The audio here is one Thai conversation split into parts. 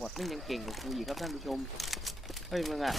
บอดไม่ยังเก่งกว่ากูอีกครับท่านผู้ชม เฮ้ยมึงอะ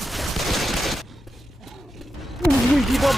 อุ้ยพี่บอ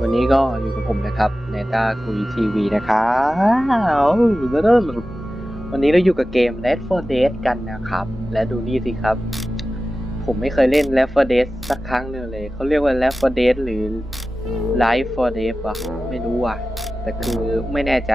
วันนี้ก็อยู่กับผมนะครับเนต้าคุยทีวีนะครับวันนี้เราอยู่กับเกม Left 4 Dead กันนะครับ และดูนี่สิครับ ผมไม่เคยเล่น Left 4 Dead สักครั้งหนึงเลย เขาเรียกว่า Left 4 Dead หรือ Life for Dead วะไม่รู้อะ แต่คือไม่แน่ใจ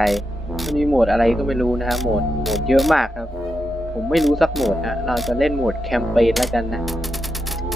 มันมีโหมดอะไรก็ไม่รู้นะฮะโหมดโหมดเยอะมากครับ ผมไม่รู้สักโหมดนะเราจะเล่นโหมดแคมเปญแล้วกันนะ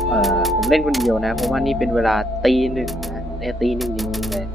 เอ่อผมเล่นคนเดียวนะ เพราะว่านี่เป็นเวลาตีหนึ่งนะในตีหนึ่งจริงๆเลย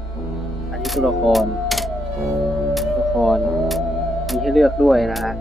อันนี้ตัวละครตัวละครมีให้เลือกด้วยนะฮะ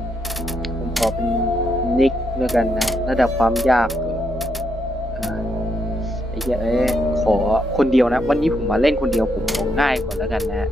ผมขอเป็นนิกแล้วยกันนะ ระดับความยากอ่อไอ้เหี้ยเอ้ ขอคนเดียวนะ วันนี้ผมมาเล่นคนเดียวผมของ่ายก่อนแล้วกันนะฮะ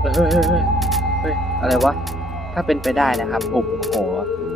เฮ้ยเฮ้ยเฮ้ยอะไรวะถ้าเป็นไปได้นะครับผมขอ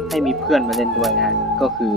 ให้มีเพื่อนมาเล่นด้วยนะก็คือ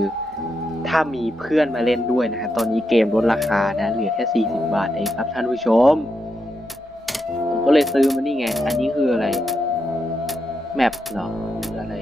ถ้ามีเพื่อนมาเล่นด้วยนะฮะตอนนี้เกมลดราคานะ เหลือแค่40 บาทเองครับท่านผู้ชมผมก็เลยซื้อมานี่ไง อันนี้คืออะไร แมปเหรอหรืออะไร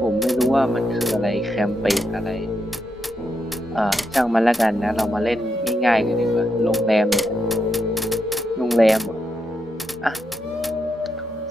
ผมไม่รู้ว่ามันคืออะไรแคมเปญอะไร อ่อช่างมันแล้วกันนะ เรามาเล่นง่ายๆกันดีกว่าโรงแรมเนี่ยโรงแรมเหรออะ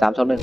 สามสองหนึ่ง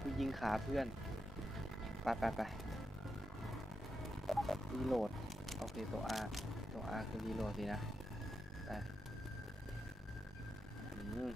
กูยิงขาเพื่อน ไปไปไปรีโหลด โอเค ตัว R ตัว R คือรีโหลดสินะ ไปอืม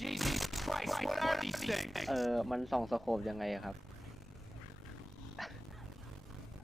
Jesus Christ, what are these things? เออ มันส่องสโคปยังไงอะครับ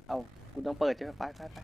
เอา กูต้องเปิดใช่ไหมไปไปไป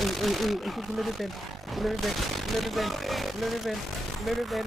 อุ้ยอุ้ยอุ้ยไอ้ที่กูเล่นไม่เป็นกูเล่นไม่เป็นกูเล่นไม่เป็นกูเล่นไม่เป็นกูเล่นไม่เป็น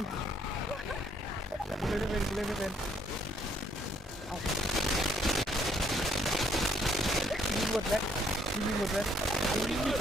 กูเล่นไม่เป็นกูเล่นไม่เป็นเอายิงหมดแล้วยิงหมดแล้วยิงหมด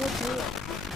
แล้ว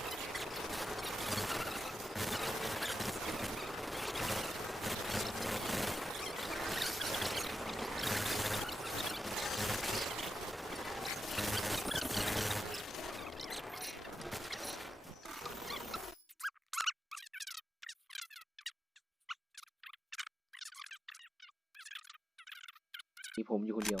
มีผมอยู่คนเดียว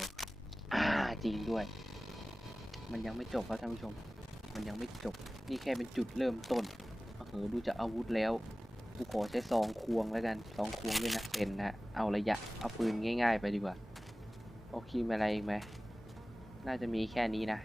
อ่าจริงด้วย มันยังไม่จบครับท่านผู้ชม มันยังไม่จบ นี่แค่เป็นจุดเริ่มต้นเออดูจากอาวุธแล้วกูขอใช้ซองควงแล้วกันซองควงด้วยนะเป็นนะเอาระยะเอาปืนง่าย ๆ ไปดีกว่า โอเคมีอะไรอีกไหมน่าจะมีแค่นี้นะ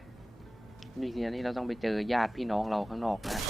นี่ทีนี้เราต้องไปเจอญาติพี่น้องเราข้างนอกนะ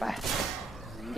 ไป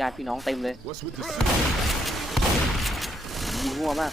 ญาติพี่น้องเต็มเลย What's with the suit? มั่วมาก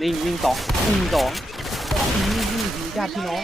ลิงลิงสองลิงสองอื้อหือญาติพี่น้อง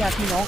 ญาติพี่น้อง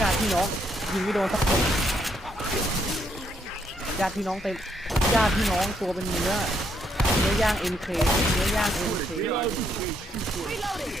ญาติพี่น้องยิงไม่โดนสักคนญาติพี่น้องเต็มญาติพี่น้องตัวเป็นเนื้อเนื้อย่าง MK เนื้อย่าง MK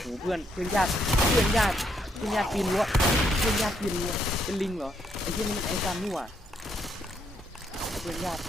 โอ้เพื่อนเพื่อนญาติเพื่อนญาติเพื่อนญาติปีนรั้วเพื่อนญาติปีนรั้วเป็นลิงเหรอไอ้ที่นี่มันไอ้กันนี่หว่าเพื่อนญาติ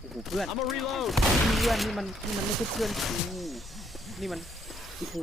โอ้โหเพื่อน I'm a reload. เพื่อนนี่มันนี่มันไม่ใช่เพื่อนกูนี่มันโอ้โห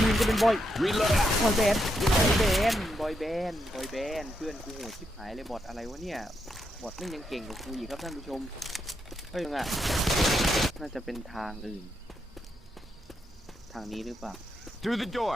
นี่มันจะเป็นบอย Reload. บอยแบนด์บอยแบนด์บอยแบนด์บอยแบนด์เพื่อนกูโหดชิบหายเลยบอทอะไรวะเนี่ยบอทนี่ยังเก่งกว่ากูอีกครับท่านผู้ชมเฮ้ยยังอะน่าจะเป็นทางอื่น ทางนี้หรือเปล่า Through the door.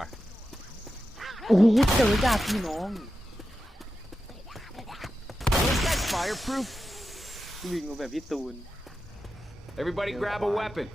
โอ้โหเจอญาติพี่น้อง Those guys fireproof. วิ่งมาแบบพี่ตูน Everybody grab a weapon.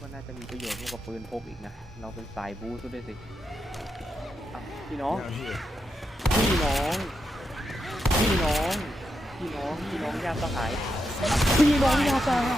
ก็น่าจะมีประโยชน์มากกว่าปืนพกอีกนะ เราเป็นสายบูซะด้วยสิอะพี่น้อง Down here. พี่น้อง พี่น้อง พี่น้อง พี่น้องญาติสหาย พี่น้องญาติสหาย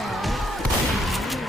พี่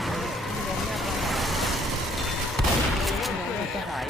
น้องญาติสหาย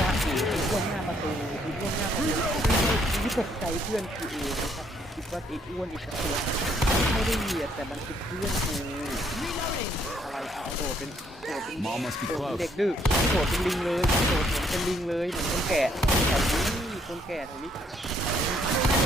ญาติผีไอ้อ้วนหน้าประตูไอ้อ้วนหน้าประตูที่ตกใจเพื่อนกูเองนะครับ คิดว่าไอ้อ้วนอีกตัวไม่ได้เหยียดแต่มันคือเพื่อนกูอะไรเอาโดดเป็นโดดเป็น Mall must be โดดเป็น close. เด็กดื้อโดดเป็นลิงเลยโดดเหมือนเป็นลิงเลยเหมือนคนแก่แถวนี้คนแก่แถวนี้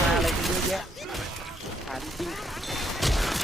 มาอะไรกันเยอะแยะถามจริง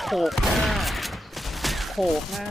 โขกหน้าโขกหน้า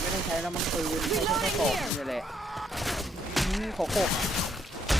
ไม่ต้องใช้น้ำมันปืนใช้แค่กระบอกนี่แหละอืมขอโขก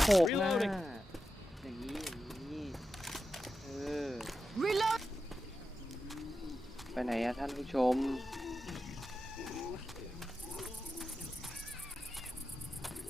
โขกหน้า Reloading อย่างนี้อย่างนี้เออ Reload! ไปไหนอะท่านผู้ชม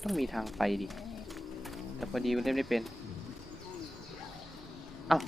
ต้องมีทางไปดิ แต่พอดีมันเล่นไม่เป็นอ้าว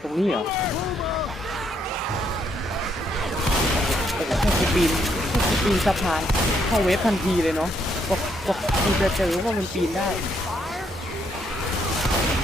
ตรงนี้เหรอแค่ปีนปีนสะพานเข้าเว็บทันทีเลยเนาะก็ก็กูจะเจอว่ามันปีนได้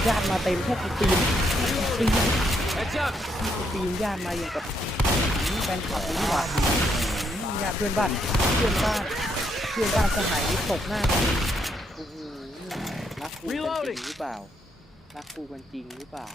ญาติมาเต็มแค่ปีนปีน ปีนย่านมาอย่างกับแฟนคลับนี่หว่าญาติเพื่อนบ้าน เพื่อนบ้าน เพื่อนบ้านสหายนี่ตกหน้ากันโอ้โหรักกูกันจริงหรือเปล่า รักกูกันจริงหรือเปล่า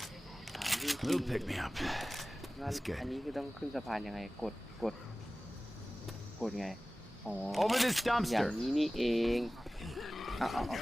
ถามจริง Little pick me up. งั้น That's good. อันนี้คือต้องขึ้นสะพานยังไง กด กด กดไง อ๋อ Over this อย่าง dumpster. นี้นี่เองเอาเอาเอา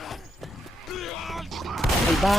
ไอ้บ้า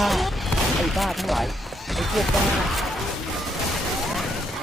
ไอ้บ้าทั้งหลาย ไอ้พวกบ้า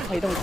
ไม่ต้อง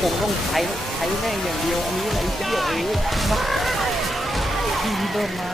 คงต้องใช้ใช้แม่งอย่างเดียวอันนี้อะไรเหี้ยเอ้ยมาพี่เบิ้มมา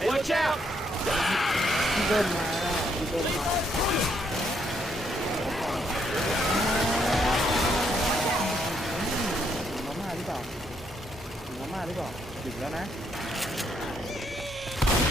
พี่เบิ้มมาพี่เบิ้มมาถึงมาม่าหรือเปล่าถึงมาม่าหรือเปล่าถึงแล้วนะ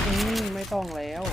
อืมไม่ต้องแล้ว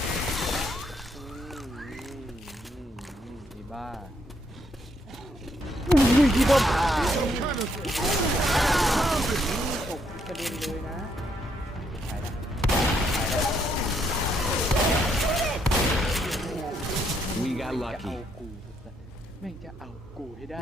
อืมอืมอืมอืมอ้บ้า อุ้ยพี่บอลตกกระเด็นเลยนะหายละหายละ We got จะเอา lucky. กูแม่งจะเอากูให้ได้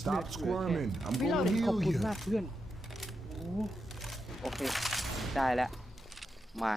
Stop squirming. I'm พี่เรา gonna ขอบ heal คุณ you. มากเพื่อนโอ้โอเค ได้แล้ว มา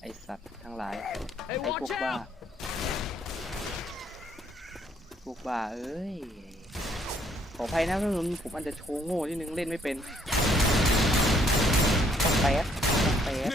ไอสัตว์ทั้งหลาย Hey, ไอพว watch กบ้า out. พวกบ้าเอ้ย ขออภัยนะเพื่อนผมอาจจะโชว์โง่ที่นึงเล่นไม่เป็นต้องแป๊ดต้องแป๊ด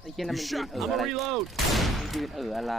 ไอ้เหี้ยนั่นมันยืนเอออะไรมันยืนเอออะไร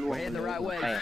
ล่วงเลยแปด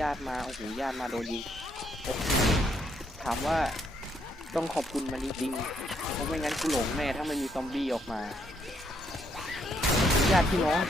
ญาติมา โอ้โห ญาติมาโดนยิงถามว่าต้องขอบคุณมันจริงเพราะไม่งั้นกูหลงแน่ถ้ามันมีซอมบี้ออกมา ญาติพี่น้อง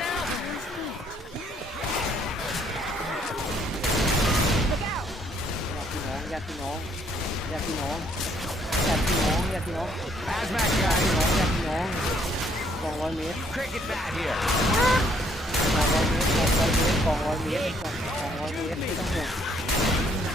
ญาติพี่น้องญาติพี่น้องญาติพี่น้องญาติพี่น้องญาติพี่น้อง Hazmat ญาติ guy. พี่น้องญาติพี่น้องสองร้อยเมตร Cricket bat here. สองร้อยเมตรสองร้อยเมตรสองร้อยเมตรสองร้อยเมตรไม่ต้องห่วง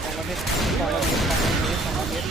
สองร้อยเมตรสองร้อยเมตรสองร้อยเมตรสองร้อยเมตร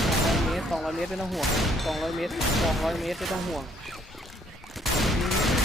สองร้อยเมตรสองร้อยเมตรไม่ต้องห่วงสองร้อยเมตรสองร้อยเมตรไม่ต้องห่วง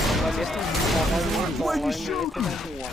สองร้อยเมตรสองร้อยเมตรสองร้อยเมตรไม่ต้องห่วง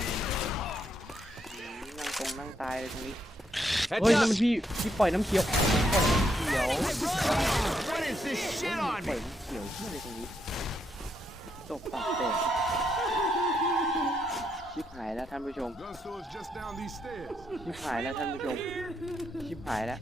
อืมนั่งตรงนั่งตายเลยตรงนี้ Heads เฮ้ยนั่น up! มันพี่พี่ปล่อยน้ำเขียวปล่อยน้ำเขียว What is this shit on ปล่อย me? น้ำเขียวที่อะไรตรงนี้ตกปากแตกชิบหายแล้วท่านผู้ชม Gun store's just down these stairs. ชิบหายแล้วท่านผู้ชม ชิบหายแล้ว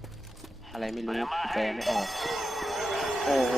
อะไรไม่รู้แปลไม่ออก โอ้โห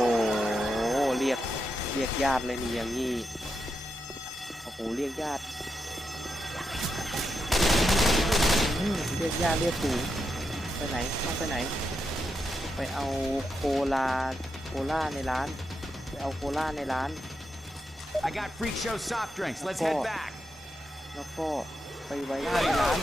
เรียก เรียกญาติเลยนี่อย่างงี้ โอ้โห เรียกญาติ เรียกญาติเรียกปู่ไปไหนต้องไปไหน ไปเอาโคลาโคล่าในร้าน ไปเอาโคล่าในร้าน I got freak show soft drinks. Let's head back. แล้วก็ไปไว้ในร้าน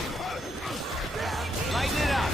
Lighten it up.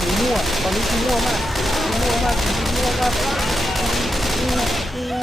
กูมั่วตอนนี้กูมั่วมากกูมั่วมากกูมั่วมากกูกูหายแน่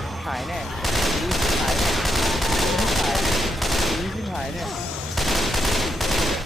นี่หายแน่นี่หายนี่ที่ หายแน่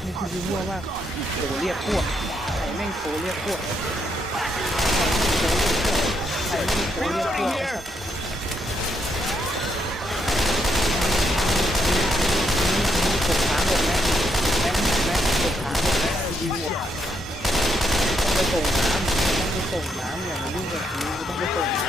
นี่คือกูมั่วมากโตเรียกพวกไอ้แม่งโตเรียกพวกไอ้แม่งโตเรียกพวกตกดค้าหมดแม่แม่แม่กดค้าหมดแม่ยิงหมดต้องไปส่งน้ำต้องไปส่งน้ำอย่ามายุ่งกับกูกูต้องไปส่งน้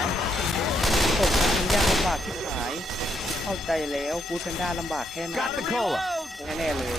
ำ ส่งน้ำมันยากลำบากที่หาย เข้าใจแล้วกูแพนด้าลำบากแค่ไหน Got the cola. แน่ๆเลย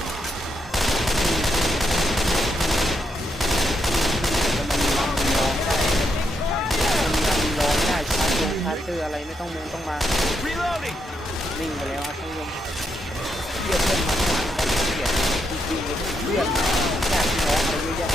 แต่มันมีมันร้องได้มันมีร้องได้ชาร์จลงชาร์จเจออะไรไม่ต้องมึงต้องมา Reloading. นิ่งไปแล้วครับท่านผู้ชมเรียกเพื่อนมาหากันเกลียดจริงๆเลยเพื่อนญาติพี่น้องอะไรเยอะแยะ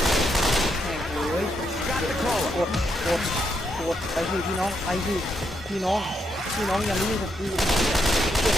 แม่งเอ้ย Got the cola. กดกด กดไปสิพี่น้องไปสิพี่น้องพี่น้องอย่าลืมกับกูเก็บ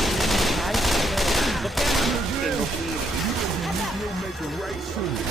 ท้ายเลยเก่งกว่าพี่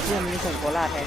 เพื่อนมีส่งโคราแทน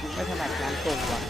กูไม่ถนัดงานส่งว่ะ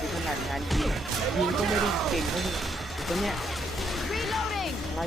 กูถนัดงานยิงยิงก็ไม่ได้เก่งเท่านี้ตัวเนี้ย Reloading! อะไร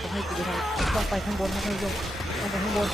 ต้องให้กูไปทางต้องไปข้างบนครับท่านผู้ชมต้องไปข้างบน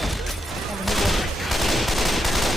ต้องไปข้างบน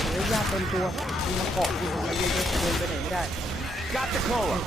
เฮ้ยยากเป็นตัวมึงมาเกาะกูทำไมเยอะๆเดินไปไหนไม่ได้ Got the cola.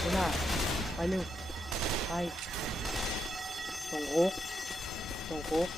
ไม่ได้ไปเร็วไปส่งโอ๊กส่งโอ๊ก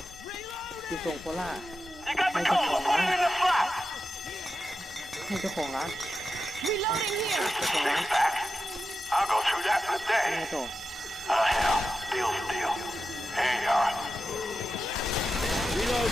คือส่งโคล่าให้เจ้าของร้านให้เจ้าของร้าน Reloading here! เจ้าของร้าน I'll go through that in a ยัง day. ไงต่อ Oh, hell. Deal's a deal. Here you are. Reload.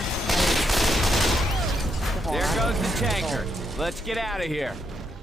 เจ้าของ There ร้าน goes the tanker. Let's get out of here.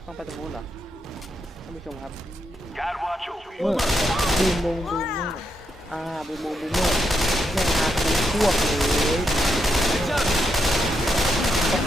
ต้องไปตรงนู้นเหรอท่ านผู้ชมครับ God watch over you. เมื่อบูมบงบูมเมอร์อ่าบูมบงบูมเมอร์แม่งพากันเป็นพวกเลย Heads up. ต้อง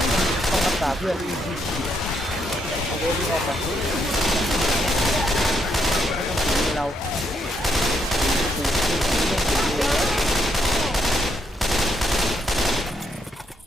ต้องรักษาเพื่อนเอาเวทีออกไปไม่ต้องมีเรา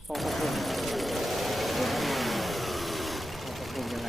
สองหกหกสองหกหกยังไง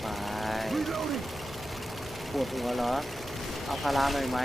ไปปวดหัว เหรอ เอาพาราหน่อยไหม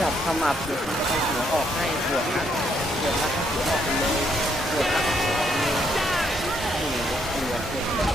จับขมับเดี๋ยวเอาหัวออกให้ปวดนักปวดนักเอาหัวออกเลยปวดนักหัวออกเลยหปวดปวดปวด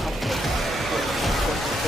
ปวดปวดป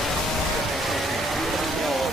ว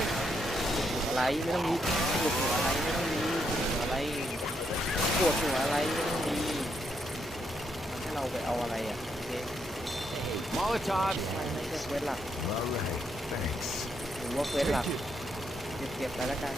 อะไรไม่ต้องมีปวดหัวอะไรไม่ต้องมีปวดหัวอะไรปวดหัวอะไรไม่ต้องมีให้เราไปเอาอะไรอะโอเค Molotov. ไม่ใช่เวลัก All right. Thanks. หรือว่าเควสหลักเก็บเก็บไปแล้วกัน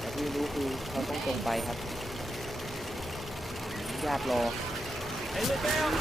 แต่ที่รู้คือเราต้องตรงไปครับญาติรอ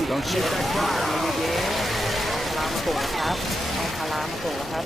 Don't shoot that car. เอาเยอะๆเอาพารามาส่งแล้วครับเอาพารามาส่งแล้วครับ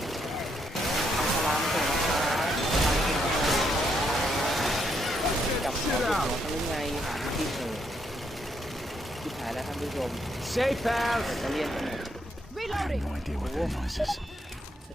เอาพารามาส่งแล้วครับจับหัวปวดหัวทั้งยังไงหาวิธีเถอะที่หายแล้วท่านผู้ชม Safe house. จะเรียนกันหมด Reloading!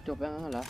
จบแล้วงั้นเหรอ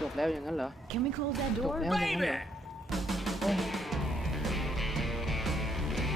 จบแล้วอย่างนั้นเหรอ Can we close that จบ door? แล้วอย่างนั้นเหรอโอ้ย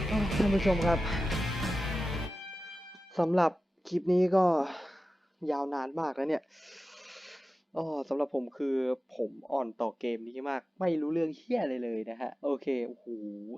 โอ้ยท่านผู้ชมครับสำหรับคลิปนี้ก็ยาวนานมากแล้วเนี่ยอ๋อสำหรับผมคือผมอ่อนต่อเกมนี้มาก ไม่รู้เรื่องเฮี้ยอะไรเลยนะฮะ โอเค โอ้โห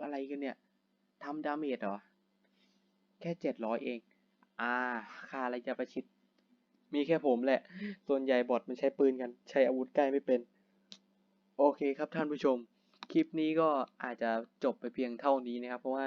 อะไรกันเนี่ยทำดาเมจเหรอ แค่เจ็ดร้อยเอง อ่า ค่าอะไรจะประชิด มีแค่ผมแหละ ส่วนใหญ่บอทมันใช้ปืนกัน ใช้อาวุธใกล้ไม่เป็น โอเคครับท่านผู้ชม คลิปนี้ก็อาจจะจบไปเพียงเท่านี้นะครับ เพราะว่า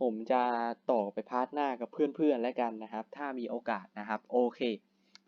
ผมจะต่อไปพาร์ทหน้ากับเพื่อนๆแล้วกันนะครับ ถ้ามีโอกาสนะครับ โอเค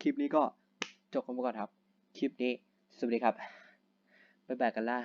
คลิปนี้ก็จบกันไปก่อนครับ คลิปนี้ สวัสดีครับ บ๊ายบายกันล่ะ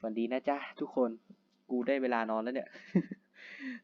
ฝันดีนะจ๊ะทุกคน กูได้เวลานอนแล้วเนี่ย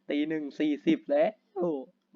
ตีหนึ่งสี่สิบแล้ว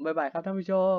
บ๊ายบายครับท่านผู้ชม